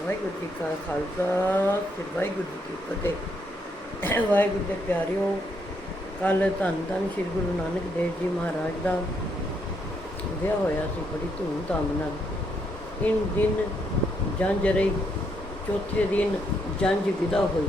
ਵਾਹਿਗੁਰੂ ਜੀ ਕਾ ਖਾਲਸਾ ਤੇ ਵਾਹਿਗੁਰੂ ਜੀ ਕੀ ਫਤਿਹ। ਵਾਹਿਗੁਰੂ ਦੇ ਪਿਆਰਿਓ ਕੱਲ ਧੰਨ ਧੰਨ ਸ੍ਰੀ ਗੁਰੂ ਨਾਨਕ ਦੇਵ ਜੀ ਮਹਾਰਾਜ ਦਾ ਵਿਆਹ ਹੋਇਆ ਸੀ, ਬੜੀ ਧੂਮ ਧਾਮ ਨਾਲ। ਇਨ ਦਿਨ ਜੰਜ ਰਹੀ, ਚੌਥੇ ਦਿਨ ਜੰਜ ਵਿਦਾ ਹੋਈ।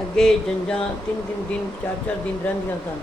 ਅੱਗੇ ਜੰਜਾਂ ਤਿੰਨ ਤਿੰਨ ਦਿਨ, ਚਾਰ ਚਾਰ ਦਿਨ ਰਹਿੰਦੀਆਂ ਸਨ।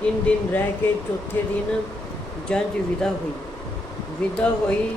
ਤਿੰਨ ਦਿਨ ਰਹਿ ਕੇ ਚੌਥੇ ਦਿਨ ਜੰਜ ਵਿਦਾ ਹੋਈ। ਵਿਦਾ ਹੋਈ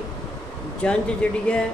ਜੰਜ ਜਿਹੜੀ ਹੈ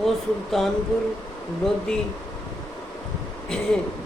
ਉਹ ਸੁਲਤਾਨਪੁਰ ਲੋਧੀ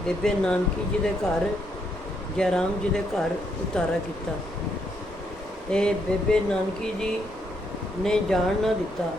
ਬੇਬੇ ਨਾਨਕੀ ਜੀ ਦੇ ਘਰ, ਜੈਰਾਮ ਜੀ ਦੇ ਘਰ ਉਤਾਰਾ ਕੀਤਾ। ਤੇ ਬੇਬੇ ਨਾਨਕੀ ਜੀ ਨੇ ਜਾਣ ਨਾ ਦਿੱਤਾ।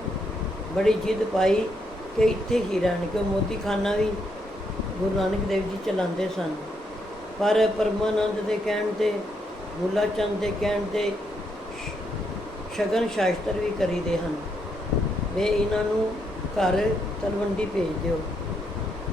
ਬੜੀ ਜਿੱਦ ਪਾਈ ਕਿ ਇੱਥੇ ਹੀ ਰਹਿਣ ਕਿ ਮੋਦੀ ਖਾਨਾ ਵੀ ਗੁਰੂ ਨਾਨਕ ਦੇਵ ਜੀ ਚਲਾਉਂਦੇ ਸਨ। ਪਰ ਪਰਮਾਨੰਦ ਦੇ ਕਹਿਣ ਤੇ, ਮੁੱਲਾ ਚੰਦ ਦੇ ਕਹਿਣ ਤੇ ਸ਼ਗਨ ਸ਼ਾਸਤਰ ਵੀ ਕਰੀਦੇ ਹਨ। ਵੇ ਇਹਨਾਂ ਨੂੰ ਘਰ ਤਲਵੰਡੀ ਭੇਜ ਦਿਓ।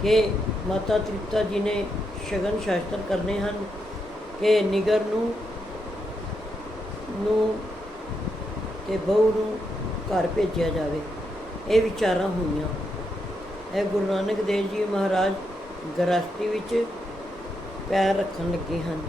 ਕਿ ਮਾਤਾ ਤ੍ਰਿਪਤਾ ਜੀ ਨੇ ਸ਼ਗਨ ਸ਼ਾਸਤਰ ਕਰਨੇ ਹਨ ਕਿ ਨਿਗਰ ਨੂੰ ਨੂੰ ਤੇ ਬਹੂ ਨੂੰ ਘਰ ਭੇਜਿਆ ਜਾਵੇ। ਇਹ ਵਿਚਾਰਾਂ ਹੋਈਆਂ। ਇਹ ਗੁਰੂ ਨਾਨਕ ਦੇਵ ਜੀ ਮਹਾਰਾਜ ਗ੍ਰਸਤੀ ਵਿੱਚ ਪੈਰ ਰੱਖਣ ਲੱਗੇ ਹਨ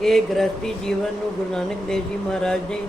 ਕਿ ਗ੍ਰਸਤੀ ਜੀਵਨ ਨੂੰ ਗੁਰੂ ਨਾਨਕ ਦੇਵ ਜੀ ਮਹਾਰਾਜ ਨੇ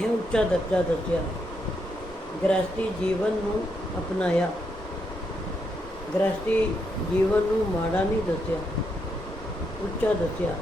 ਇਹ ਉੱਚਾ ਦਰਜਾ ਦੱਸਿਆ। ਗ੍ਰਸਤੀ ਜੀਵਨ ਨੂੰ ਅਪਣਾਇਆ। ਗ੍ਰਸਤੀ ਜੀਵਨ ਨੂੰ ਮਾੜਾ ਨਹੀਂ ਦੱਸਿਆ, ਉੱਚਾ ਦੱਸਿਆ।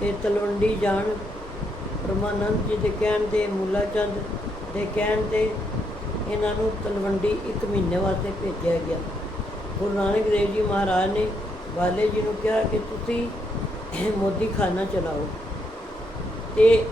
ਤੇ ਤਲਵੰਡੀ ਜਾਣ ਪਰਮਾਨੰਦ ਜੀ ਦੇ ਕਹਿਣ ਤੇ ਮੁੱਲਾ ਚੰਦ ਦੇ ਕਹਿਣ ਤੇ ਇਹਨਾਂ ਨੂੰ ਤਲਵੰਡੀ ਇੱਕ ਮਹੀਨੇ ਵਾਸਤੇ ਭੇਜਿਆ ਗਿਆ। ਗੁਰੂ ਨਾਨਕ ਦੇਵ ਜੀ ਮਹਾਰਾਜ ਨੇ ਬਾਲੇ ਜੀ ਨੂੰ ਕਿਹਾ ਕਿ ਤੁਸੀਂ ਮੋਦੀ ਖਾਨਾ ਚਲਾਓ। ਤੇ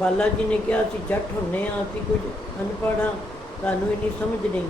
ਬਾਲਾ ਜੀ ਨੇ ਕਿਹਾ, ਅਸੀਂ ਜੱਟ ਹੁੰਨੇ ਆ, ਅਸੀਂ ਕੁਝ ਅਨਪੜ੍ਹ ਹਾਂ ਤੁਹਾਨੂੰ ਇੰਨੀ ਸਮਝ ਨਹੀਂ।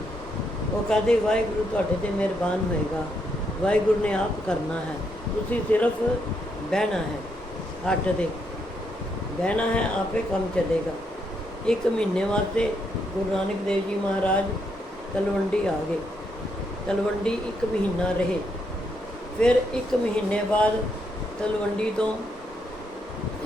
ਉਹ ਕਹਦੇ, ਵਾਹਿਗੁਰੂ ਤੁਹਾਡੇ ਤੇ ਮਿਹਰਬਾਨ ਹੋਏਗਾ। ਵਾਹਿਗੁਰੂ ਨੇ ਆਪ ਕਰਨਾ ਹੈ। ਤੁਸੀਂ ਸਿਰਫ ਬਹਿਣਾ ਹੈ ਹੱਟ ਦੇ। ਬਹਿਣਾ ਹੈ, ਆਪੇ ਕੰਮ ਚੱਲੇਗਾ। ਇੱਕ ਮਹੀਨੇ ਵਾਸਤੇ ਗੁਰੂ ਨਾਨਕ ਦੇਵ ਜੀ ਮਹਾਰਾਜ ਤਲਵੰਡੀ ਆ ਗਏ। ਤਲਵੰਡੀ ਇੱਕ ਮਹੀਨਾ ਰਹੇ। ਫਿਰ ਇੱਕ ਮਹੀਨੇ ਬਾਅਦ ਤਲਵੰਡੀ ਤੋਂ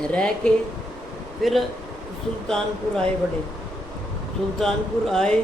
ਰਹਿ ਕੇ ਫਿਰ ਸੁਲਤਾਨਪੁਰ ਆਏ ਬੜੇ। ਸੁਲਤਾਨਪੁਰ ਆਏ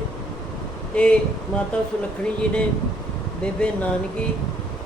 ਤੇ ਮਾਤਾ ਸੁਲੱਖਣੀ ਜੀ ਨੇ ਬੇਬੇ ਨਾਨਕੀ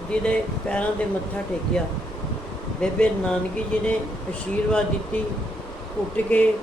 ਜੀ ਦੇ ਪੈਰਾਂ ਤੇ ਮੱਥਾ ਟੇਕਿਆ। ਬੇਬੇ ਨਾਨਕੀ ਜੀ ਨੇ ਅਸ਼ੀਰਵਾਦ ਦਿੱਤੀ ਉੱਟ ਕੇ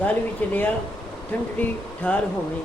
ਗਲ ਵਿੱਚ ਲਿਆ, ਠੰਡੜੀ ਠਾਰ ਹੋਣੀ।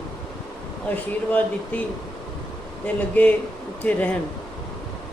ਆਸ਼ੀਰਵਾਦ ਦਿੱਤੀ ਤੇ ਲੱਗੇ ਉੱਥੇ ਰਹਿਣ।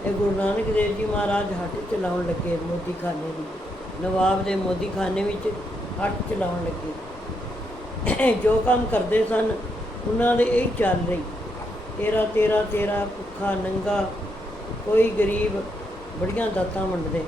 ਇਹ ਗੁਰੂ ਨਾਨਕ ਦੇਵ ਜੀ ਮਹਾਰਾਜ ਹੱਟ ਚਲਾਉਣ ਲੱਗੇ ਮੋਦੀ ਖਾਨੇ ਦੀ। ਨਵਾਬ ਦੇ ਮੋਦੀ ਖਾਨੇ ਵਿੱਚ ਹੱਟ ਚਲਾਉਣ ਲੱਗੇ। ਜੋ ਕੰਮ ਕਰਦੇ ਸਨ, ਉਹਨਾਂ ਦੇ ਇਹ ਚੱਲ ਰਹੀ। ਤੇਰਾ ਤੇਰਾ ਤੇਰਾ ਭੁੱਖਾ ਨੰਗਾ, ਕੋਈ ਗਰੀਬ ਬੜੀਆਂ ਦਾਤਾਂ ਵੰਡਦੇ।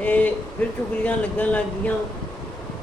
ਇਹ ਫਿਰ ਚੁਗਲੀਆਂ ਲੱਗਣ ਲੱਗ ਗਈਆਂ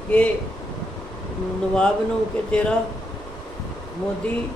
ਕਿ ਨਵਾਬ ਨੂੰ ਕਿ ਤੇਰਾ ਮੋਦੀ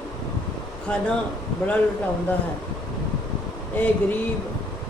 ਖਾਣਾ ਬੜਾ ਲੁਟਾਉਂਦਾ ਹੈ। ਇਹ ਗਰੀਬ,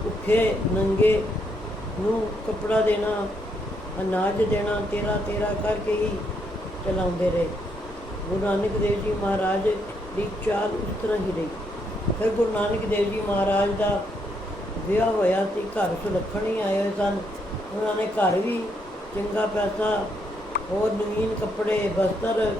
ਭੁੱਖੇ, ਨੰਗੇ ਨੂੰ ਕੱਪੜਾ ਦੇਣਾ ਅਨਾਜ ਦੇਣਾ, ਤੇਰਾ ਤੇਰਾ ਕਰਕੇ ਹੀ ਚਲਾਉਂਦੇ ਰਹੇ। ਗੁਰੂ ਨਾਨਕ ਦੇਵ ਜੀ ਮਹਾਰਾਜ ਦੀ ਚਾਲ ਉਸ ਤਰ੍ਹਾਂ ਹੀ ਰਹੀ। ਫਿਰ ਗੁਰੂ ਨਾਨਕ ਦੇਵ ਜੀ ਮਹਾਰਾਜ ਦਾ ਵਿਆਹ ਹੋਇਆ ਸੀ, ਘਰ ਸੁਲੱਖਣ ਹੀ ਆਏ ਹੋਏ ਸਨ। ਉਹਨਾਂ ਨੇ ਘਰ ਵੀ ਚੰਗਾ ਪੈਸਾ, ਹੋਰ ਨਵੀਨ ਕੱਪੜੇ, ਬਸਤਰ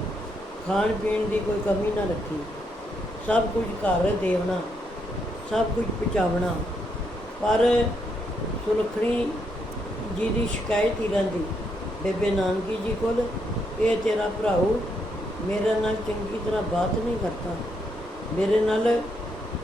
ਖਾਣ ਪੀਣ ਦੀ ਕੋਈ ਕਮੀ ਨਾ ਰੱਖੀ। ਸਭ ਕੁਝ ਘਰ ਦੇਵਣਾ, ਸਭ ਕੁਝ ਪਹੁੰਚਾਉਣਾ। ਪਰ ਸੁਲੱਖਣੀ ਜੀ ਦੀ ਸ਼ਿਕਾਇਤ ਹੀ ਰਹਿੰਦੀ। ਬੇਬੇ ਨਾਨਕੀ ਜੀ ਕੋਲ, ਇਹ ਤੇਰਾ ਭਰਾਉ ਮੇਰੇ ਨਾਲ ਚੰਗੀ ਤਰ੍ਹਾਂ ਬਾਤ ਨਹੀਂ ਕਰਦਾ। ਮੇਰੇ ਨਾਲ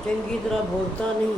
ਚੰਗੀ ਤਰ੍ਹਾਂ ਬੋਲਦਾ ਨਹੀਂ।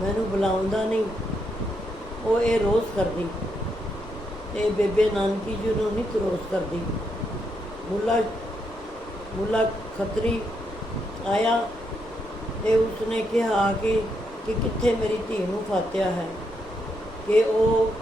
ਮੈਨੂੰ ਬੁਲਾਉਂਦਾ ਨਹੀਂ। ਉਹ ਇਹ ਰੋਜ਼ ਕਰਦੀ। ਤੇ ਬੇਬੇ ਨਾਨਕੀ ਜੀ ਨੂੰ ਨਹੀਂ ਰੋਜ਼ ਕਰਦੀ। ਮੁੱਲਾ ਮੁੱਲਾ ਖੱਤਰੀ ਆਇਆ ਤੇ ਉਸਨੇ ਕਿਹਾ ਆ ਕਿ ਕਿੱਥੇ ਮੇਰੀ ਧੀ ਨੂੰ ਫਾਤਿਆ ਹੈ? ਕਿ ਉਹ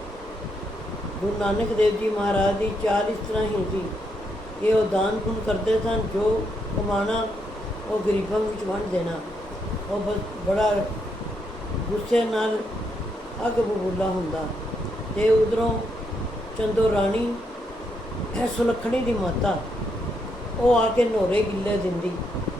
ਗੁਰੂ ਨਾਨਕ ਦੇਵ ਜੀ ਮਹਾਰਾਜ ਦੀ ਚਾਲ ਇਸ ਤਰ੍ਹਾਂ ਹੀ ਸੀ ਇਹ ਉਹ ਦਾਨ ਪੁੰਨ ਕਰਦੇ ਸਨ ਜੋ ਕਮਾਣਾ ਉਹ ਗਰੀਬਾਂ ਵਿੱਚ ਵੰਡ ਦੇਣਾ। ਉਹ ਬਸ ਬੜਾ ਗੁੱਸੇ ਨਾਲ ਅੱਗ ਬਬੂਲਾ ਹੁੰਦਾ। ਤੇ ਉਧਰੋਂ ਚੰਦੋ ਰਾਣੀ ਹੈ ਸੁਲੱਖਣੀ ਦੀ ਮਾਤਾ, ਉਹ ਆ ਕੇ ਨੋਰੇ ਗਿੱਲੇ ਦਿੰਦੀ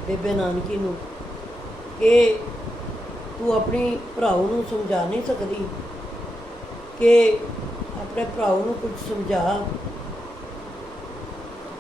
ਬੇਬੇ ਨਾਨਕੀ ਨੂੰ ਕਿ ਤੂੰ ਆਪਣੀ ਭਰਾਉ ਨੂੰ ਸਮਝਾ ਨਹੀਂ ਸਕਦੀ ਕਿ ਆਪਣੇ ਭਰਾਉ ਨੂੰ ਕੁਝ ਸਮਝਾ।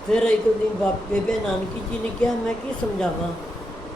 ਫਿਰ ਇੱਕ ਦਿਨ ਬਾਪ ਬੇਬੇ ਨਾਨਕੀ ਜੀ ਨੇ ਕਿਹਾ, ਮੈਂ ਕੀ ਸਮਝਾਵਾਂ?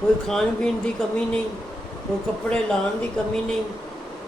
ਕੋਈ ਖਾਣ ਪੀਣ ਦੀ ਕਮੀ ਨਹੀਂ, ਕੋਈ ਕੱਪੜੇ ਲਾਉਣ ਦੀ ਕਮੀ ਨਹੀਂ,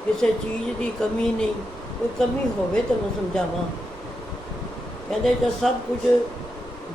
ਕਿਸੇ ਚੀਜ਼ ਦੀ ਕਮੀ ਨਹੀਂ। ਕੋਈ ਕਮੀ ਹੋਵੇ ਤਾਂ ਮੈਂ ਸਮਝਾਵਾਂ। ਕਹਿੰਦੇ ਤਾਂ ਸਭ ਕੁਝ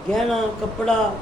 ਗਹਿਣਾ, ਕੱਪੜਾ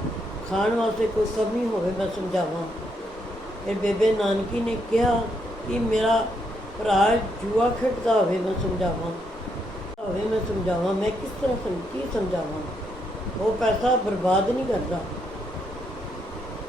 ਖਾਣ ਵਾਸਤੇ ਕੋਈ ਕਮੀ ਹੋਵੇ, ਮੈਂ ਸਮਝਾਵਾਂ। ਫਿਰ ਬੇਬੇ ਨਾਨਕੀ ਨੇ ਕਿਹਾ ਕਿ ਮੇਰਾ ਭਰਾ ਜੂਆ ਖੇਡਦਾ ਹੋਵੇ, ਮੈਂ ਸਮਝਾਵਾਂ। ਸਮਝਾਵਾਂ, ਮੈਂ ਕਿਸ ਤਰ੍ਹਾਂ ਸਮ, ਕੀ ਸਮਝਾਵਾਂ? ਉਹ ਪੈਸਾ ਬਰਬਾਦ ਨਹੀਂ ਕਰਦਾ।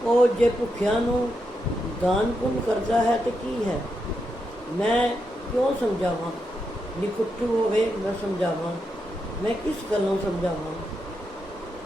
ਉਹ ਜੇ ਭੁੱਖਿਆਂ ਨੂੰ ਦਾਨ ਪੁੰਨ ਕਰਦਾ ਹੈ ਤੇ ਕੀ ਹੈ? ਮੈਂ ਕਿਉਂ ਸਮਝਾਵਾਂ? ਨਿਕੁੱਟੂ ਹੋਵੇ, ਮੈਂ ਸਮਝਾਵਾਂ। ਮੈਂ ਕਿਸ ਗੱਲੋਂ ਸਮਝਾਵਾਂ?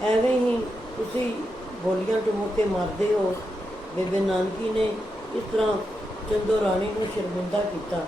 ਐਵੇਂ ਹੀ ਤੁਸੀਂ ਬੋਲੀਆਂ ਟਮੋਕੇ ਮਾਰਦੇ ਹੋ। ਬੇਬੇ ਨਾਨਕੀ ਨੇ ਇਸ ਤਰ੍ਹਾਂ ਚੰਦੋ ਰਾਣੀ ਨੂੰ ਸ਼ਰਮਿੰਦਾ ਕੀਤਾ।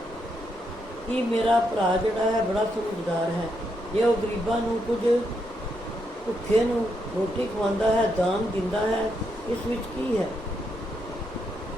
ਕਿ ਮੇਰਾ ਭਰਾ ਜਿਹੜਾ ਹੈ ਬੜਾ ਸਮਝਦਾਰ ਹੈ? ਜੇ ਉਹ ਗਰੀਬਾਂ ਨੂੰ ਕੁਝ ਭੁੱਖੇ ਨੂੰ ਰੋਟੀ ਖਵਾਉਂਦਾ ਹੈ, ਦਾਨ ਦਿੰਦਾ ਹੈ, ਇਸ ਵਿੱਚ ਕੀ ਹੈ?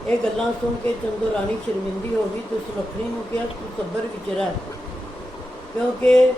ਇਹ ਗੱਲਾਂ ਸੁਣ ਕੇ ਚੰਦੋ ਰਾਣੀ ਸ਼ਰਮਿੰਦੀ ਹੋ ਗਈ, ਤੇ ਸੁਲੱਖਣੀ ਨੂੰ ਕਿਹਾ, ਤੂੰ ਸੱਬਰ ਵਿੱਚ ਰਹਿ। ਕਿਉਂਕਿ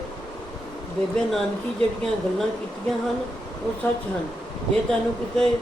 ਬੇਬੇ ਨਾਨਕੀ ਜਿਹੜੀਆਂ ਗੱਲਾਂ ਕੀਤੀਆਂ ਹਨ, ਉਹ ਸੱਚ ਹਨ। ਜੇ ਤੈਨੂੰ ਕਿਤੇ,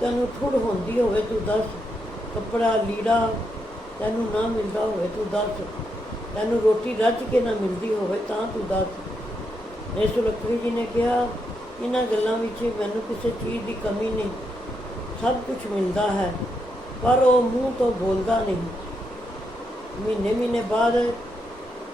ਤੈਨੂੰ ਠੁੜ ਹੁੰਦੀ ਹੋਵੇ, ਤੂੰ ਦੱਸ। ਕੱਪੜਾ, ਲੀੜਾ ਤੈਨੂੰ ਨਾ ਮਿਲਦਾ ਹੋਵੇ, ਤੂੰ ਦੱਸ। ਤੈਨੂੰ ਰੋਟੀ ਰੱਜ ਕੇ ਨਾ ਮਿਲਦੀ ਹੋਵੇ, ਤਾਂ ਤੂੰ ਦੱਸ। ਇਸ ਸੁਲੱਖਣੀ ਜੀ ਨੇ ਕਿਹਾ, ਇਹਨਾਂ ਗੱਲਾਂ ਵਿੱਚ ਮੈਨੂੰ ਕਿਸੇ ਚੀਜ਼ ਦੀ ਕਮੀ ਨਹੀਂ। ਸਭ ਕੁਝ ਮਿਲਦਾ ਹੈ, ਪਰ ਉਹ ਮੂੰਹ ਤੋਂ ਬੋਲਦਾ ਨਹੀਂ। ਮਹੀਨੇ ਮਹੀਨੇ ਬਾਅਦ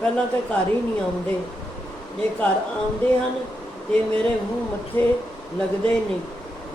ਪਹਿਲਾਂ ਤਾਂ ਘਰ ਹੀ ਨਹੀਂ ਆਉਂਦੇ। ਜੇ ਘਰ ਆਉਂਦੇ ਹਨ, ਤੇ ਮੇਰੇ ਮੂੰਹ ਮੱਥੇ ਲੱਗਦੇ ਨਹੀਂ,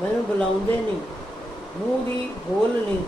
ਮੈਨੂੰ ਬੁਲਾਉਂਦੇ ਨਹੀਂ। ਮੂੰਹ ਦੀ ਬੋਲ ਨਹੀਂ,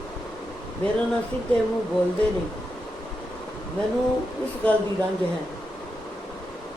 ਮੇਰਾ ਨਾ ਸਿੱਧੇ ਮੂੰਹ ਬੋਲਦੇ ਨਹੀਂ। ਮੈਨੂੰ ਉਸ ਗੱਲ ਦੀ ਰੰਜ ਹੈ।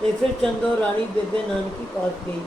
ਤੇ ਫਿਰ ਚੰਦੋ ਰਾਣੀ ਬੇਬੇ ਨਾਨਕੀ ਪਾਸ ਗਈ।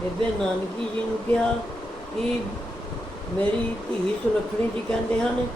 ਬੇਬੇ ਨਾਨਕੀ ਜੀ ਨੂੰ ਕਿਹਾ ਕਿ ਮੇਰੀ ਧੀ ਸੁਲੱਖਣੀ ਜੀ ਕਹਿੰਦੇ ਹਨ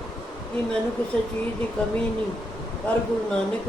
ਕਿ ਮੈਨੂੰ ਕਿਸੇ ਚੀਜ਼ ਦੀ ਕਮੀ ਨਹੀਂ, ਪਰ ਗੁਰੂ ਨਾਨਕ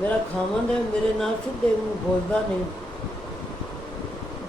ਮੇਰਾ ਖਾਵੰਦ ਹੈ, ਮੇਰੇ ਨਾਲ ਸਿੱਧੇ ਮੂੰਹ ਬੋਲਦਾ ਨਹੀਂ,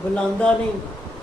ਬੁਲਾਉਂਦਾ ਨਹੀਂ,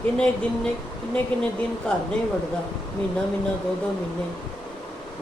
ਕਿੰਨੇ ਦਿਨ ਨੇ, ਕਿੰਨੇ ਕਿੰਨੇ ਦਿਨ ਘਰ ਨਹੀਂ ਵੜਦਾ, ਮਹੀਨਾ ਮਹੀਨਾ, ਦੋ ਦੋ ਮਹੀਨੇ।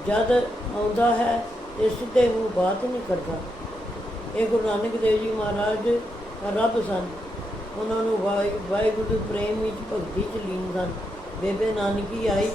ਜਦ ਆਉਂਦਾ ਹੈ ਇਹ ਸਿੱਧੇ ਮੂੰਹ ਬਾਤ ਨਹੀਂ ਕਰਦਾ। ਇਹ ਗੁਰੂ ਨਾਨਕ ਦੇਵ ਜੀ ਮਹਾਰਾਜ ਰੱਬ ਸਨ। ਉਹਨਾਂ ਨੂੰ ਵਾਹਿ- ਵਾਹਿਗੁਰੂ ਦੇ ਪ੍ਰੇਮ ਵਿੱਚ ਭਗਤੀ ਚ ਲੀਨ ਸਨ। ਬੇਬੇ ਨਾਨਕੀ ਆਈ।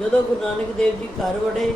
ਜਦੋਂ ਗੁਰੂ ਨਾਨਕ ਦੇਵ ਜੀ ਘਰ ਵੜੇ,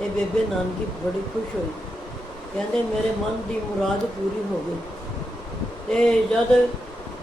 ਤੇ ਬੇਬੇ ਨਾਨਕੀ ਬੜੀ ਖੁਸ਼ ਹੋਈ। ਕਹਿੰਦੇ, ਮੇਰੇ ਮਨ ਦੀ ਮੁਰਾਦ ਪੂਰੀ ਹੋ ਗਈ। ਤੇ ਜਦ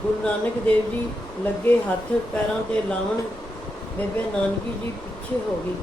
ਗੁਰੂ ਨਾਨਕ ਦੇਵ ਜੀ ਲੱਗੇ ਹੱਥ ਪੈਰਾਂ ਤੇ ਲਾਉਣ ਬੇਬੇ ਨਾਨਕੀ ਜੀ ਪਿੱਛੇ ਹੋ ਗਈ।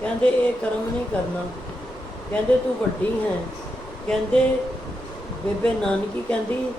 ਕਹਿੰਦੇ, ਇਹ ਕਰਮ ਨਹੀਂ ਕਰਨਾ। ਕਹਿੰਦੇ, ਤੂੰ ਵੱਡੀ ਹੈ। ਕਹਿੰਦੇ ਬੇਬੇ ਨਾਨਕੀ ਕਹਿੰਦੀ,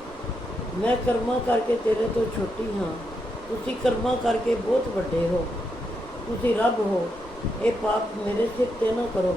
ਮੈਂ ਕਰਮਾਂ ਕਰਕੇ ਤੇਰੇ ਤੋਂ ਛੋਟੀ ਹਾਂ। ਤੁਸੀਂ ਕਰਮਾਂ ਕਰਕੇ ਬਹੁਤ ਵੱਡੇ ਹੋ। ਤੁਸੀਂ ਰੱਬ ਹੋ। ਇਹ ਪਾਪ ਮੇਰੇ ਸਿਰ ਤੇ ਨਾ ਕਰੋ।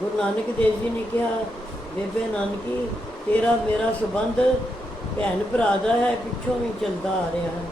ਗੁਰੂ ਨਾਨਕ ਦੇਵ ਜੀ ਨੇ ਕਿਹਾ, ਬੇਬੇ ਨਾਨਕੀ, ਤੇਰਾ ਮੇਰਾ ਸੰਬੰਧ ਭੈਣ ਭਰਾ ਦਾ ਹੈ, ਪਿੱਛੋਂ ਵੀ ਚੱਲਦਾ ਆ ਰਿਹਾ ਹੈ।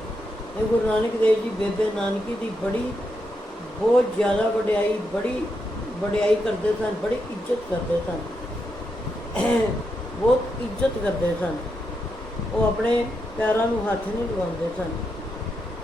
ਇਹ ਗੁਰੂ ਨਾਨਕ ਦੇਵ ਜੀ ਬੇਬੇ ਨਾਨਕੀ ਦੀ ਬੜੀ, ਬਹੁਤ ਜ਼ਿਆਦਾ ਵਡਿਆਈ, ਬੜੀ ਵਡਿਆਈ ਕਰਦੇ ਸਨ, ਬੜੀ ਇੱਜ਼ਤ ਕਰਦੇ ਸਨ। ਬਹੁਤ ਇੱਜ਼ਤ ਕਰਦੇ ਸਨ। ਉਹ ਆਪਣੇ ਪੈਰਾਂ ਨੂੰ ਹੱਥ ਨਹੀਂ ਲਗਾਉਂਦੇ ਸਨ।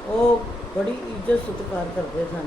ਉਹ ਬੜੀ ਇੱਜ਼ਤ ਸਤਿਕਾਰ ਕਰਦੇ ਸਨ।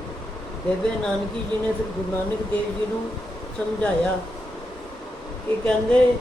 ਬੇਬੇ ਨਾਨਕੀ ਜੀ ਨੇ ਫਿਰ ਗੁਰੂ ਨਾਨਕ ਦੇਵ ਜੀ ਨੂੰ ਸਮਝਾਇਆ ਕਿ ਕਹਿੰਦੇ,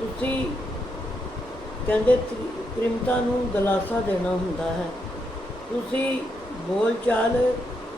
ਤੁਸੀਂ ਕਹਿੰਦੇ ਤ੍ਰਿ- ਨੂੰ ਦਲਾਸਾ ਦੇਣਾ ਹੁੰਦਾ ਹੈ। ਤੁਸੀਂ ਬੋਲ ਚਾਲ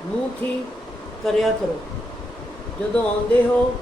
ਮੂੰਹ ਥੀ ਕਰਿਆ ਕਰੋ। ਜਦੋਂ ਆਉਂਦੇ ਹੋ,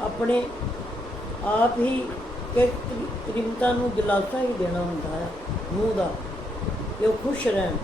ਆਪਣੇ ਆਪ ਹੀ ਕਿ ਤ੍ਰਿ- ਨੂੰ ਦਿਲਾਸਾ ਹੀ ਦੇਣਾ ਹੁੰਦਾ ਹੈ ਮੂੰਹ ਦਾ। ਕਿ ਉਹ ਖੁਸ਼ ਰਹਿਣ।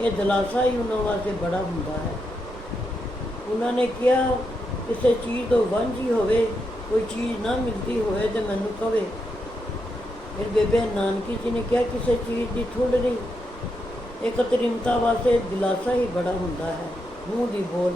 ਇਹ ਦਿਲਾਸਾ ਹੀ ਉਹਨਾਂ ਵਾਸਤੇ ਬੜਾ ਹੁੰਦਾ ਹੈ। ਉਹਨਾਂ ਨੇ ਕਿਹਾ, ਕਿਸੇ ਚੀਜ਼ ਤੋਂ ਵਾਂਝੀ ਹੋਵੇ, ਕੋਈ ਚੀਜ਼ ਨਾ ਮਿਲਦੀ ਹੋਵੇ ਤੇ ਮੈਨੂੰ ਕਵੇ। ਫਿਰ ਬੇਬੇ ਨਾਨਕੀ ਜੀ ਨੇ ਕਿਹਾ, ਕਿਸੇ ਚੀਜ਼ ਦੀ ਠੁੱਡ ਨਹੀਂ। ਇੱਕ ਤ੍ਰਿਮਤਾ ਵਾਸਤੇ ਦਿਲਾਸਾ ਹੀ ਬੜਾ ਹੁੰਦਾ ਹੈ, ਮੂੰਹ ਦੀ ਬੋਲ।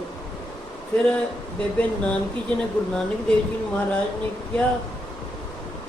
ਫਿਰ ਬੇਬੇ ਨਾਨਕੀ ਜੀ ਨੇ ਗੁਰੂ ਨਾਨਕ ਦੇਵ ਜੀ ਮਹਾਰਾਜ ਨੇ ਕਿਹਾ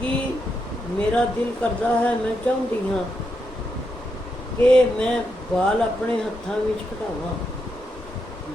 ਕਿ ਮੇਰਾ ਦਿਲ ਕਰਦਾ ਹੈ, ਮੈਂ ਚਾਹੁੰਦੀ ਹਾਂ ਕਿ ਮੈਂ ਬਾਲ ਆਪਣੇ ਹੱਥਾਂ ਵਿੱਚ ਕਢਾਵਾਂ,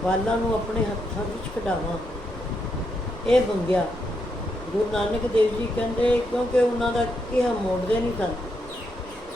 ਬਾਲਾਂ ਨੂੰ ਆਪਣੇ ਹੱਥਾਂ ਵਿੱਚ ਕਢਾਵਾਂ। ਇਹ ਮੰਗਿਆ। ਗੁਰੂ ਨਾਨਕ ਦੇਵ ਜੀ ਕਹਿੰਦੇ, ਕਿਉਂਕਿ ਉਹਨਾਂ ਦਾ ਕਿਹਾ ਮੋੜਦੇ ਨਹੀਂ ਸਨ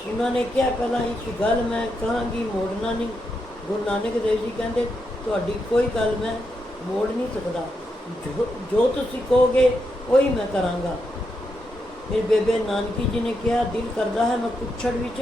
ਉਹਨਾਂ ਨੇ ਕਿਹਾ, ਪਹਿਲਾਂ ਇੱਕ ਗੱਲ ਮੈਂ ਕਹਾਂਗੀ, ਮੋੜਨਾ ਨਹੀਂ। ਗੁਰੂ ਨਾਨਕ ਦੇਵ ਜੀ ਕਹਿੰਦੇ, ਤੁਹਾਡੀ ਕੋਈ ਗੱਲ ਮੈਂ ਮੋੜ ਨਹੀਂ ਸਕਦਾ। ਜੋ ਤੁਸੀਂ ਕਹੋਗੇ, ਉਹੀ ਮੈਂ ਕਰਾਂਗਾ। ਫਿਰ ਬੇਬੇ ਨਾਨਕੀ ਜੀ ਨੇ ਕਿਹਾ, ਦਿਲ ਕਰਦਾ ਹੈ ਮੈਂ ਕੁੱਛੜ ਵਿੱਚ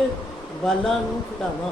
ਬਾਲਾਂ ਨੂੰ ਚੜਾਵਾਂ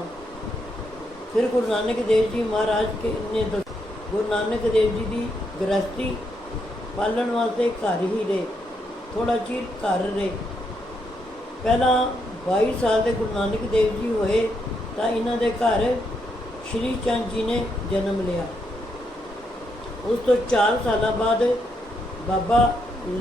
ਫਿਰ ਗੁਰੂ ਨਾਨਕ ਦੇਵ ਜੀ ਮਹਾਰਾਜ ਨੇ ਦੱਸ, ਗੁਰੂ ਨਾਨਕ ਦੇਵ ਜੀ ਦੀ ਗ੍ਰਸਤੀ ਪਾਲਣ ਵਾਸਤੇ ਘਰ ਹੀ ਰਹੇ ਥੋੜਾ ਚਿਰ ਘਰ ਰਹੇ। ਪਹਿਲਾਂ 22 ਸਾਲ ਦੇ ਗੁਰੂ ਨਾਨਕ ਦੇਵ ਜੀ ਹੋਏ ਤਾਂ ਇਹਨਾਂ ਦੇ ਘਰ ਸ਼੍ਰੀ ਚੰਦ ਜੀ ਨੇ ਜਨਮ ਲਿਆ। ਉਸ ਤੋਂ 4 ਸਾਲਾਂ ਬਾਅਦ ਬਾਬਾ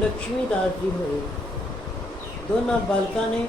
ਲక్ష్ਮੀ ਦਾਸ ਜੀ ਹੋਏ। ਦੋਨਾਂ ਬਾਲਕਾਂ ਨੇ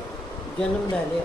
ਜਨਮ ਲੈ ਲਿਆ।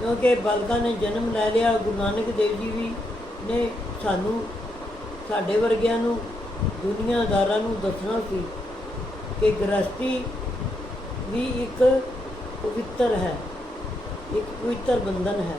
ਕਿਉਂਕਿ ਬਾਲਕਾਂ ਨੇ ਜਨਮ ਲੈ ਲਿਆ, ਗੁਰੂ ਨਾਨਕ ਦੇਵ ਜੀ ਵੀ ਨੇ ਸਾਨੂੰ ਸਾਡੇ ਵਰਗਿਆਂ ਨੂੰ, ਦੁਨੀਆਦਾਰਾਂ ਨੂੰ ਦੱਸਣਾ ਸੀ ਕਿ ਗ੍ਰਸਤੀ ਵੀ ਇੱਕ ਪਵਿੱਤਰ ਹੈ, ਇੱਕ ਪਵਿੱਤਰ ਬੰਧਨ ਹੈ।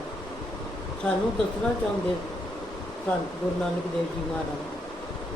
ਸਾਨੂੰ ਦੱਸਣਾ ਚਾਹੁੰਦੇ ਸਨ ਗੁਰੂ ਨਾਨਕ ਦੇਵ ਜੀ ਮਹਾਰਾਜ।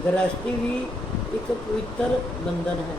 ਗ੍ਰਸਤੀ ਵੀ ਇੱਕ ਪਵਿੱਤਰ ਬੰਧਨ ਹੈ।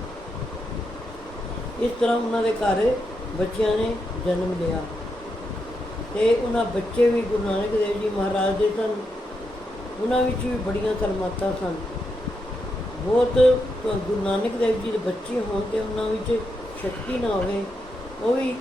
ਇਸ ਤਰ੍ਹਾਂ ਉਹਨਾਂ ਦੇ ਘਰ ਬੱਚਿਆਂ ਨੇ ਜਨਮ ਲਿਆ। ਤੇ ਉਹਨਾਂ ਬੱਚੇ ਵੀ ਗੁਰੂ ਨਾਨਕ ਦੇਵ ਜੀ ਮਹਾਰਾਜ ਦੇ ਸਨ। ਉਹਨਾਂ ਵਿੱਚ ਵੀ ਬੜੀਆਂ ਕਰਮਾਤਾਂ ਸਨ। ਬਹੁਤ ਗੁਰੂ ਨਾਨਕ ਦੇਵ ਜੀ ਦੇ ਬੱਚੇ ਹੋਣ ਤੇ ਉਹਨਾਂ ਵਿੱਚ ਸ਼ਕਤੀ ਨਾ ਹੋਵੇ, ਉਹ ਵੀ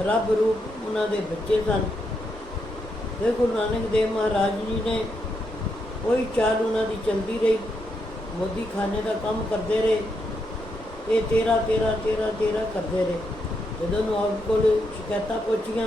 ਰੱਬ ਰੂਪ ਉਹਨਾਂ ਦੇ ਬੱਚੇ ਸਨ। ਤੇ ਗੁਰੂ ਨਾਨਕ ਦੇਵ ਮਹਾਰਾਜ ਜੀ ਨੇ ਕੋਈ ਚਾਲ ਉਹਨਾਂ ਦੀ ਚਲਦੀ ਰਹੀ। ਮੋਦੀ ਖਾਨੇ ਦਾ ਕੰਮ ਕਰਦੇ ਰਹੇ। ਇਹ ਤੇਰਾ ਤੇਰਾ ਤੇਰਾ ਤੇਰਾ ਕਰਦੇ ਰਹੇ। ਜਦੋਂ ਨਵਾਬ ਕੋਲ ਸ਼ਿਕਾਇਤਾਂ ਪਹੁੰਚੀਆਂ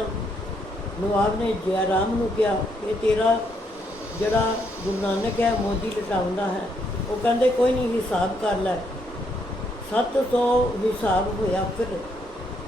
ਨਵਾਬ ਨੇ ਜੈਰਾਮ ਨੂੰ ਕਿਹਾ, ਇਹ ਤੇਰਾ ਜਿਹੜਾ ਗੁਰੂ ਨਾਨਕ ਹੈ, ਮੋਦੀ ਲਟਾਉਂਦਾ ਹੈ। ਉਹ ਕਹਿੰਦੇ, ਕੋਈ ਨਹੀਂ, ਹਿਸਾਬ ਕਰ ਲੈ। 700 ਹਿਸਾਬ ਹੋਇਆ ਫਿਰ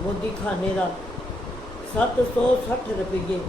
ਮੋਦੀ ਖਾਨੇ ਦਾ। 760 ਰੁਪਏ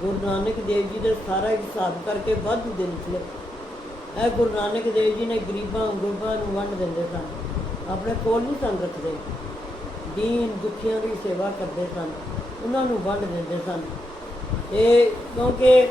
ਗੁਰੂ ਨਾਨਕ ਦੇਵ ਜੀ ਦਾ ਸਾਰਾ ਹਿਸਾਬ ਕਰਕੇ ਵਾਧੂ ਦੇ ਨਿਕਲੇ। ਇਹ ਗੁਰੂ ਨਾਨਕ ਦੇਵ ਜੀ ਨੇ ਗਰੀਬਾਂ ਗੁਰਬਾਂ ਨੂੰ ਵੰਡ ਦਿੰਦੇ ਸਨ। ਆਪਣੇ ਕੋਲ ਨੂੰ ਸੰਗਤ ਦੇ ਦੀਨ ਦੁਖੀਆਂ ਦੀ ਸੇਵਾ ਕਰਦੇ ਸਨ, ਉਹਨਾਂ ਨੂੰ ਵੰਡ ਦਿੰਦੇ ਸਨ। ਇਹ ਕਿਉਂਕਿ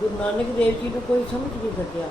ਗੁਰੂ ਨਾਨਕ ਦੇਵ ਜੀ ਨੂੰ ਕੋਈ ਸਮਝ ਨਹੀਂ ਸਕਿਆ।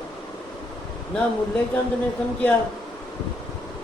ਨਾ ਮੁੱਲੇ ਚੰਦ ਨੇ ਸਮਝਿਆ,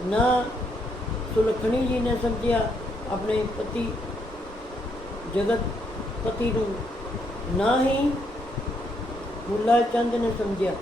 ਨਾ ਸੁਲਖਣੀ ਜੀ ਨੇ ਸਮਝਿਆ, ਆਪਣੇ ਪਤੀ ਜਗਤ ਪਤੀ ਨੂੰ। ਨਾ ਹੀ ਮੁੱਲਾ ਚੰਦ ਨੇ ਸਮਝਿਆ,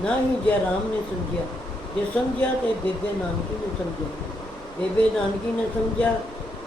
ਨਾ ਹੀ ਜੈ ਰਾਮ ਨੇ ਸਮਝਿਆ। ਜੇ ਸਮਝਿਆ ਤੇ ਬੇਬੇ ਨਾਨਕੀ ਨੇ ਸਮਝਿਆ। ਬੇਬੇ ਨਾਨਕੀ ਨੇ ਸਮਝਿਆ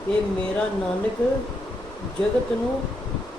ਕਿ ਮੇਰਾ ਨਾਨਕ ਜਗਤ ਨੂੰ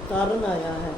ਤਾਰਨ ਆਇਆ ਹੈ।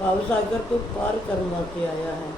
ਭਾਵ ਸਾਗਰ ਤੋਂ ਪਾਰ ਕਰਨ ਵਾਸਤੇ ਆਇਆ ਹੈ।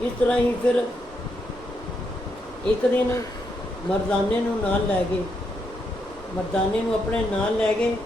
ਇਸ ਤਰ੍ਹਾਂ ਹੀ ਫਿਰ ਇੱਕ ਦਿਨ ਮਰਦਾਨੇ ਨੂੰ ਨਾਲ ਲੈ ਗਏ। ਮਰਦਾਨੇ ਨੂੰ ਆਪਣੇ ਨਾਲ ਲੈ ਗਏ।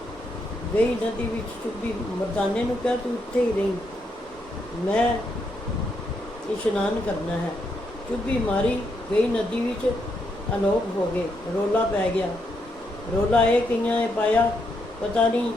ਗਈ ਨਦੀ ਵਿੱਚ ਚੁੱਭੀ। ਮਰਦਾਨੇ ਨੂੰ ਕਿਹਾ, ਤੂੰ ਉੱਥੇ ਹੀ ਰਹੀ। ਮੈਂ ਇਸ਼ਨਾਨ ਕਰਨਾ ਹੈ। ਚੁੱਭੀ ਮਾਰੀ ਗਈ ਨਦੀ ਵਿੱਚ, ਅਲੋਪ ਹੋ ਗਏ। ਰੋਲਾ ਪੈ ਗਿਆ। ਰੋਲਾ ਇਹ ਕਈਆਂ ਇਹ ਪਾਇਆ, ਪਤਾ ਨਹੀਂ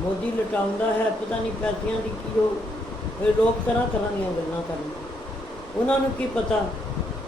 ਮੋਦੀ ਲਟਾਉਂਦਾ ਹੈ, ਪਤਾ ਨਹੀਂ ਪੈਸਿਆਂ ਦੀ ਕੀ ਹੋ ਇਹ ਲੋਕ ਤਰ੍ਹਾਂ ਤਰ੍ਹਾਂ ਦੀਆਂ ਗੱਲਾਂ ਕਰਨ। ਉਹਨਾਂ ਨੂੰ ਕੀ ਪਤਾ,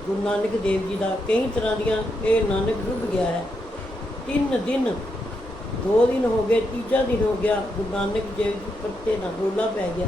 ਗੁਰੂ ਨਾਨਕ ਦੇਵ ਜੀ ਦਾ ਕਈ ਤਰ੍ਹਾਂ ਦੀਆਂ, ਇਹ ਨਾਨਕ ਡੁੱਬ ਗਿਆ ਹੈ। ਤਿੰਨ ਦਿਨ, ਦੋ ਦਿਨ ਹੋ ਗਏ, ਤੀਜਾ ਦਿਨ ਹੋ ਗਿਆ, ਗੁਰੂ ਨਾਨਕ ਦੇਵ ਜੀ ਪਰਤੇ ਨਾਲ ਰੋਲਾ ਪੈ ਗਿਆ।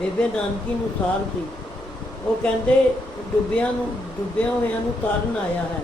ਬੇਬੇ ਨਾਨਕੀ ਨੂੰ ਸਾਰ ਸੀ ਉਹ ਕਹਿੰਦੇ ਡੁੱਬਿਆਂ ਨੂੰ, ਡੁੱਬਿਆਂ ਹੋਇਆਂ ਨੂੰ ਤਾਰਨ ਆਇਆ ਹੈ।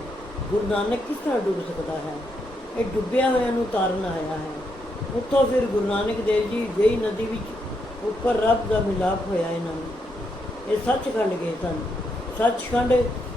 ਗੁਰੂ ਨਾਨਕ ਕਿਸ ਤਰ੍ਹਾਂ ਡੁੱਬ ਸਕਦਾ ਹੈ? ਇਹ ਡੁੱਬਿਆਂ ਹੋਇਆਂ ਨੂੰ ਤਾਰਨ ਆਇਆ ਹੈ। ਉੱਥੋਂ ਫਿਰ ਗੁਰੂ ਨਾਨਕ ਦੇਵ ਜੀ ਗਈ ਨਦੀ ਵਿੱਚ ਉੱਪਰ ਰੱਬ ਦਾ ਮਿਲਾਪ ਹੋਇਆ ਇਹਨਾਂ ਨੂੰ। ਇਹ ਸੱਚਖੰਡ ਗਏ ਸਨ। ਸੱਚਖੰਡ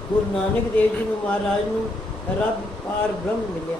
ਗੁਰੂ ਨਾਨਕ ਦੇਵ ਜੀ ਨੂੰ ਮਹਾਰਾਜ ਨੂੰ ਰੱਬ ਪਾਰ ਬ੍ਰਹਮ ਮਿਲਿਆ।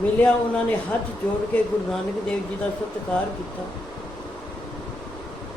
ਮਿਲਿਆ ਉਹਨਾਂ ਨੇ ਹੱਥ ਜੋੜ ਕੇ ਗੁਰੂ ਨਾਨਕ ਦੇਵ ਜੀ ਦਾ ਸਤਿਕਾਰ ਕੀਤਾ।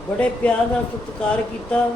ਬੜੇ ਪਿਆਰ ਨਾਲ ਸਤਿਕਾਰ ਕੀਤਾ।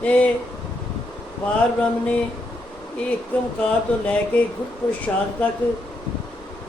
ਤੇ ਪਾਰ ਬ੍ਰਹਮ ਨੇ ਇਹ ਇੱਕ ਓਂਕਾਰ ਤੋਂ ਲੈ ਕੇ ਗੁਰ ਪ੍ਰਸਾਦ ਤੱਕ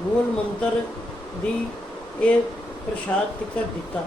ਮੂਲ ਮੰਤਰ ਦੀ ਇਹ ਪ੍ਰਸਾਦ ਤਿਕਰ ਦਿੱਤਾ।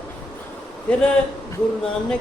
ਫਿਰ ਗੁਰੂ ਨਾਨਕ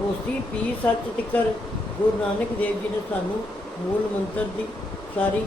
ਉਸਦੀ ਪੀ ਸੱਚ ਤਿਕਰ ਗੁਰੂ ਨਾਨਕ ਦੇਵ ਜੀ ਨੇ ਸਾਨੂੰ ਮੂਲ ਮੰਤਰ ਦੀ ਸਾਰੀ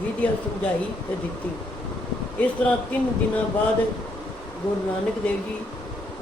ਵਿਧਿਆ ਸਮਝਾਈ ਤੇ ਦਿੱਤੀ। ਇਸ ਤਰ੍ਹਾਂ ਤਿੰਨ ਦਿਨਾਂ ਬਾਅਦ ਗੁਰੂ ਨਾਨਕ ਦੇਵ ਜੀ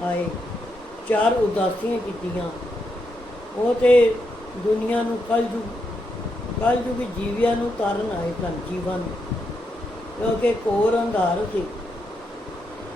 ਆਏ, ਚਾਰ ਉਦਾਸੀਆਂ ਕੀਤੀਆਂ। ਉਹ ਤੇ ਦੁਨੀਆ ਨੂੰ ਕਲਯੁਗ ਕਲਯੁਗ ਜੀਵਿਆਂ ਨੂੰ ਤਾਰਨ ਆਏ ਸਨ, ਜੀਵਾਂ ਨੂੰ। ਕਿਉਂਕਿ ਕੋਰ ਅੰਧਾਰ ਸੀ।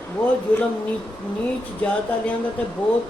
ਬਹੁਤ ਜ਼ੁਲਮ, ਨੀ- ਨੀਚ ਜਾਤ ਵਾਲਿਆਂ ਦਾ ਤੇ ਬਹੁਤ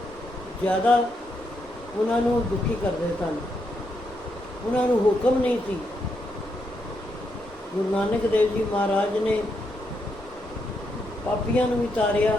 ਜ਼ਿਆਦਾ ਉਹਨਾਂ ਨੂੰ ਦੁਖੀ ਕਰਦੇ ਸਨ। ਉਹਨਾਂ ਨੂੰ ਹੁਕਮ ਨਹੀਂ ਸੀ। ਗੁਰੂ ਨਾਨਕ ਦੇਵ ਜੀ ਮਹਾਰਾਜ ਨੇ ਪਾਪੀਆਂ ਨੂੰ ਵੀ ਤਾਰਿਆ,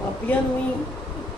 ਪਾਪੀਆਂ ਨੂੰ ਵੀ,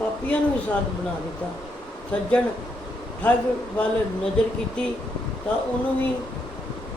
ਪਾਪੀਆਂ ਨੂੰ ਵੀ ਸਾਧ ਬਣਾ ਦਿੱਤਾ। ਸੱਜਣ ਠੱਗ ਵੱਲ ਨਜ਼ਰ ਕੀਤੀ ਤਾਂ ਉਹਨੂੰ ਵੀ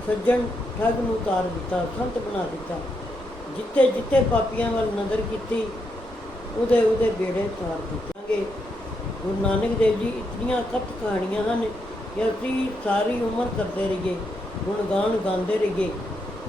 ਸੱਜਣ ਠੱਗ ਨੂੰ ਤਾਰ ਦਿੱਤਾ, ਸੰਤ ਬਣਾ ਦਿੱਤਾ। ਜਿੱਥੇ ਜਿੱਥੇ ਪਾਪੀਆਂ ਵੱਲ ਨਜ਼ਰ ਕੀਤੀ, ਉਹਦੇ ਉਹਦੇ ਬੇੜੇ ਤਾਰ ਦਿੱਤਾਂਗੇ ਗੁਰੂ ਨਾਨਕ ਦੇਵ ਜੀ, ਇਤਨੀਆਂ ਕਥ ਕਹਾਣੀਆਂ ਹਨ ਕਿ ਅਸੀਂ ਸਾਰੀ ਉਮਰ ਕਰਦੇ ਰਹੀਏ, ਗੁਣਗਾਨ ਗਾਉਂਦੇ ਰਹੀਏ,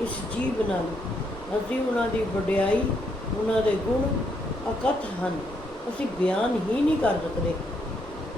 ਇਸ ਜੀਵ ਨਾਲ। ਅਸੀਂ ਉਹਨਾਂ ਦੀ ਵਡਿਆਈ, ਉਹਨਾਂ ਦੇ ਗੁਣ ਅਕਥ ਹਨ। ਅਸੀਂ ਬਿਆਨ ਹੀ ਨਹੀਂ ਕਰ ਸਕਦੇ।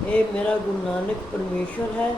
ਇਹ ਮੇਰਾ ਗੁਰੂ ਨਾਨਕ ਪਰਮੇਸ਼ਵਰ ਹੈ।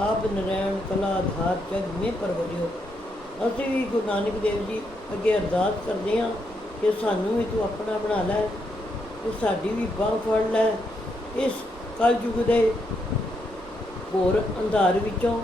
ਆਪ ਨਰਾਇਣ ਕਲਾ ਆਧਾਰ ਜਗ ਮੇ ਪਰਵਰਿਓ ਅਸੀਂ ਵੀ ਗੁਰੂ ਨਾਨਕ ਦੇਵ ਜੀ ਅੱਗੇ ਅਰਦਾਸ ਕਰਦੇ ਹਾਂ ਕਿ ਸਾਨੂੰ ਵੀ ਤੂੰ ਆਪਣਾ ਬਣਾ ਲੈ, ਤੇ ਸਾਡੀ ਵੀ ਬਾਹ ਫੜ ਲੈ। ਇਸ ਕਲਯੁਗ ਦੇ ਹੋਰ ਅੰਧਾਰ ਵਿੱਚੋਂ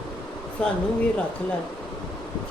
ਸਾਨੂੰ ਵੀ ਰੱਖ ਲੈ।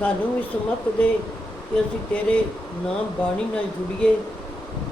ਸਾਨੂੰ ਵੀ ਸਮਤ ਦੇ ਕਿ ਅਸੀਂ ਤੇਰੇ ਨਾਮ ਬਾਣੀ ਨਾਲ ਜੁੜੀਏ।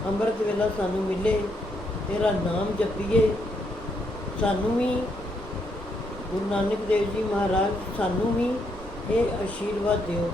ਅੰਮ੍ਰਿਤ ਵੇਲਾ ਸਾਨੂੰ ਮਿਲੇ, ਤੇਰਾ ਨਾਮ ਜਪੀਏ। ਸਾਨੂੰ ਵੀ ਗੁਰੂ ਨਾਨਕ ਦੇਵ ਜੀ ਮਹਾਰਾਜ, ਸਾਨੂੰ ਵੀ ਇਹ ਆਸ਼ੀਰਵਾਦ ਦਿਓ।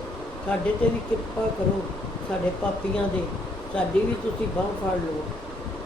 ਸਾਡੇ ਤੇ ਵੀ ਕਿਰਪਾ ਕਰੋ, ਸਾਡੇ ਪਾਪੀਆਂ ਦੇ। ਸਾਡੀ ਵੀ ਤੁਸੀਂ ਬਾਹ ਫੜ ਲਓ।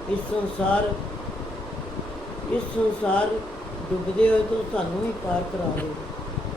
ਇਸ ਸੰਸਾਰ ਇਸ ਸੰਸਾਰ ਡੁੱਬਦੇ ਹੋਏ ਤੋਂ ਸਾਨੂੰ ਵੀ ਪਾਰ ਕਰਾ ਦਿਓ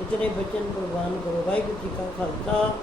ਇਤਨੇ ਬਚਨ ਪ੍ਰਵਾਨ ਕਰੋ। ਵਾਹਿਗੁਰੂ ਜੀ ਕਾ ਖਾਲਸਾ,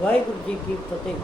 ਵਾਹਿਗੁਰੂ ਜੀ ਕੀ ਫਤਿਹ।